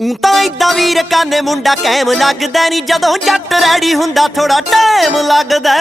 ਊਂ ਤਾਂ ਇਦਾਂ ਵੀਰ ਕਾਨੇ ਮੁੰਡਾ ਕੈਮ ਲੱਗਦਾ ਨਹੀਂ ਜਦੋਂ ਜੱਟ ਰੈਡੀ ਹੁੰਦਾ ਥੋੜਾ ਟਾਈਮ ਲੱਗਦਾ।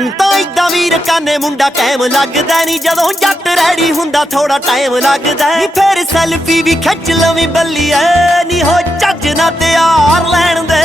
ਊਂ ਤਾਂ ਇਦਾਂ ਵੀਰ ਕਾਨੇ ਮੁੰਡਾ ਕੈਮ ਲੱਗਦਾ ਨਹੀਂ ਜਦੋਂ ਜੱਟ ਰੈਡੀ ਹੁੰਦਾ ਥੋੜਾ ਟਾਈਮ ਲੱਗਦਾ। ਨੀ ਫੇਰ ਸੈਲਫੀ ਵੀ ਖਿੱਚ ਲਵੀਂ ਬੱਲੀਏ, ਨੀ ਹੋ ਚੱਜ ਨਾ ਤਿਆਰ ਲੈਣ ਦੇ।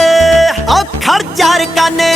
ਆ ਖੜ ਜਾਰ ਕਾਨੇ।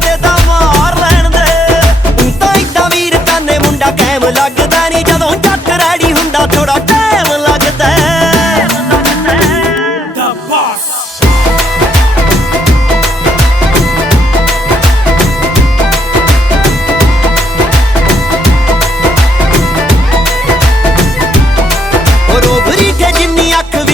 ਦੇ ਤਾਂ ਮਾਰ ਲੈਣ ਦੇ। ਊਂ ਤਾਂ ਇਦਾਂ ਵੀਰ ਕਾਨੇ ਮੁੰਡਾ ਕੈਮ ਲੱਗਦਾ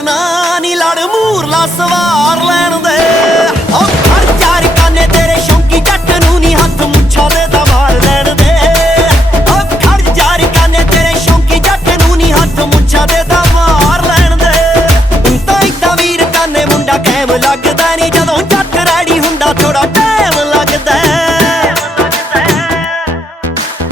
ਕਲੋੜ ਨਾ ਨੀ ਲੜ ਮੂਰਲਾ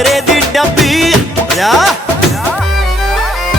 ਚੱਕਵੀਂ ਦੀ ਡੱਬੀ। ਜਾ।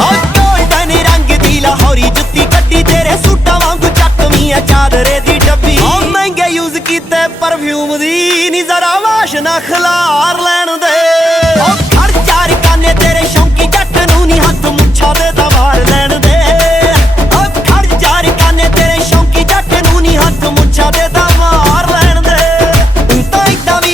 ਓ ਗੋਲਡਨ ਰੰਗ ਦੀ ਲਾਹੌਰੀ, ਜੁੱਤੀ ਕੱਢੀ ਤੇਰੇ ਸੂਟਾਂ ਵਾਂਗੂ ਚੱਕਵੀਂ ਆ ਚਾਦਰੇ ਦੀ ਡੱਬੀ। ਓ ਮਹਿੰਗੇ ਯੂਜ਼ ਕੀਤੇ ਪਰਫਿਊਮ ਦੀ, ਨੀ ਜ਼ਰਾ ਵਾਸ਼ ਨਾ ਖਲਾਰ ਲੈਣ